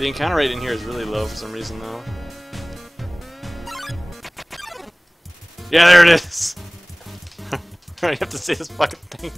The encounter rate in here is really low for some reason, though. Yeah, there it is! I have to say this fucking thing.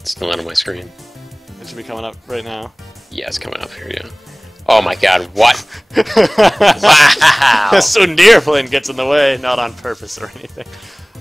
It's still not on my screen. It should be coming up right now. Yeah, it's coming up here, yeah. Oh my god, what? wow! Tsunderplane gets in the way, not on purpose or anything.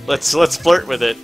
Let's let's flirt with it.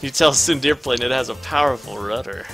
You tell Tsunderplane it has a powerful rudder.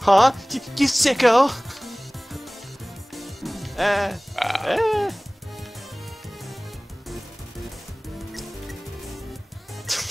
Huh? You, you sicko! Wow. Eh.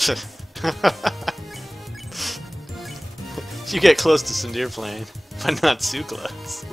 you get close to Tsunderplane, but not too close.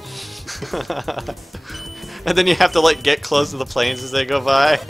and then you have to like get close to the planes as they go by.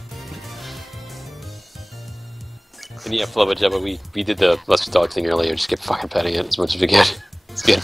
And yeah, Flubba Jubba, we, we did the Lesser Dog thing earlier, just kept fucking petting it as much as we can. It's good.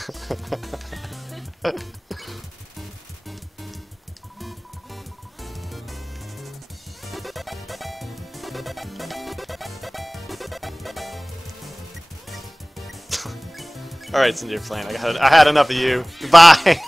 All right, Tsunderplane. I had I had enough of you. Goodbye.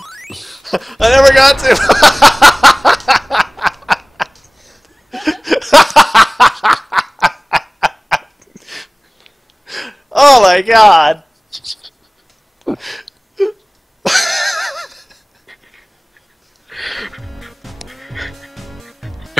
I never got to. oh my god. what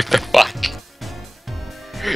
the fuck?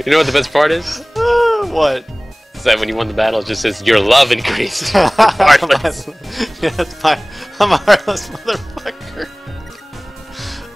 You know what the best part is? Uh, what? Is that when you won the battle, it just says, your love increased. Heartless. yes, my, I'm a heartless motherfucker.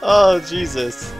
Oh, Jesus.